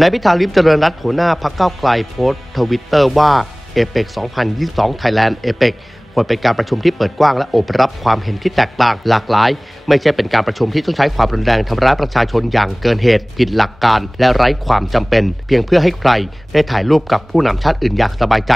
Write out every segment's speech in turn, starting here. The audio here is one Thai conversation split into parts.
นายพิธาลิมเจริญรัตน์หัวหน้าพรรคก้าวไกลโพสต์ทวิตเตอร์ว่าเอเปก2022 Thailand เอเปกควรเป็นการประชุมที่เปิดกว้างและโอบรับความเห็นที่แตกต่างหลากหลาย ไม่ใช่เป็นการประชุมที่ต้องใช้ความรุนแรงทำร้ายประชาชนอย่างเกินเหตุ ผิดหลักการ และไร้ความจำเป็น เพียงเพื่อให้ใครได้ถ่ายรูปกับผู้นำชาติอื่นอย่างสบายใจ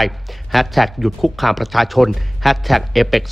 แฮชแท็กหยุดคุกคามประชาชนแฮชแท็กเอเปก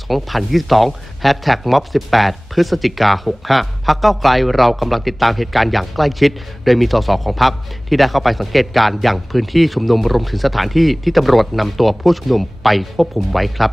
2022แฮชแท็กม็อบ18 พฤศจิกา 65 พักเก้าไกลเรากำลังติดตามเหตุการณ์อย่างใกล้ชิด โดยมีสสของพักที่ได้เข้าไปสังเกตการณ์อย่างพื้นที่ชุมนุมรวมถึงสถานที่ที่ตำรวจนำตัวผู้ชุมนุมไปควบคุมไว้ครับ